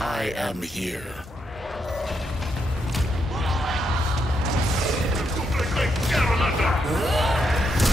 I am here.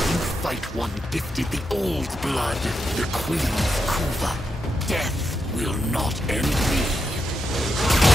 You fight one gifted the old blood, the Queen of Kuva. Death will not end me.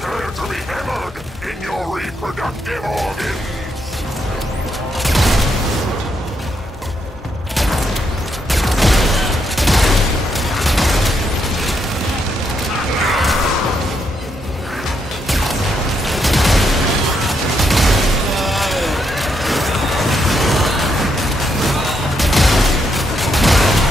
Prepare to be hammered in your reproductive organs!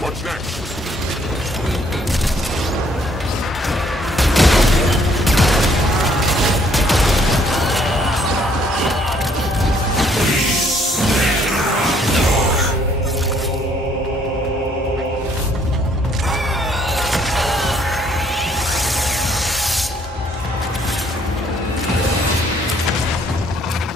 What's next?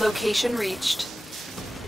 Location reached.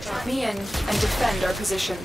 Drop me in and defend our position.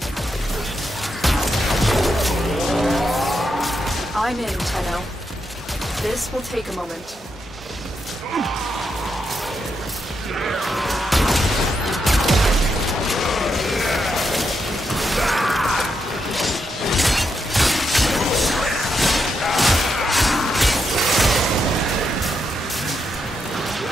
I'm in, Tenno. This will take a moment. Yeah.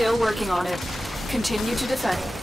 Still working on it. Continue to defend.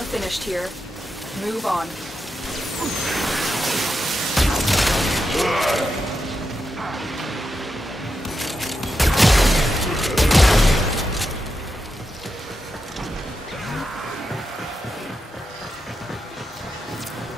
Are finished here. Move on.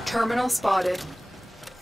Terminal spotted.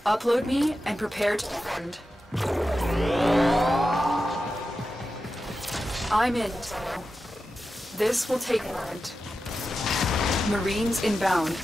Upload me and prepare to defend. I'm in. This will take a moment. Marines inbound.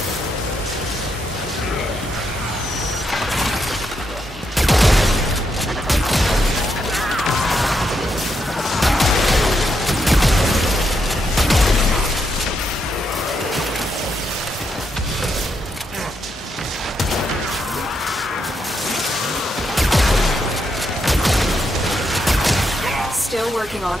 Working on.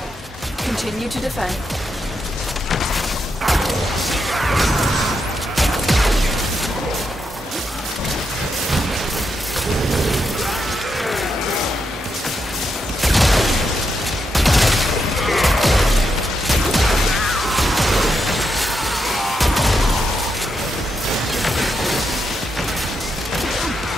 Continue to defend.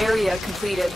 Area completed.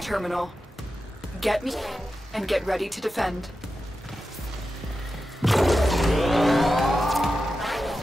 Terminal. Get me and get ready to defend.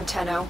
Tenno.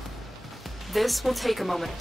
This will take a moment.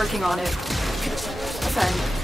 Working on it. Defend.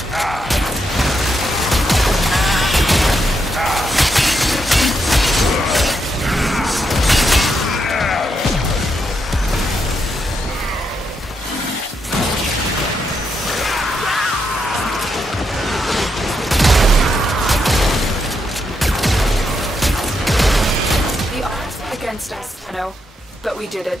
Against us. But we did it.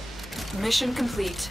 Mission complete.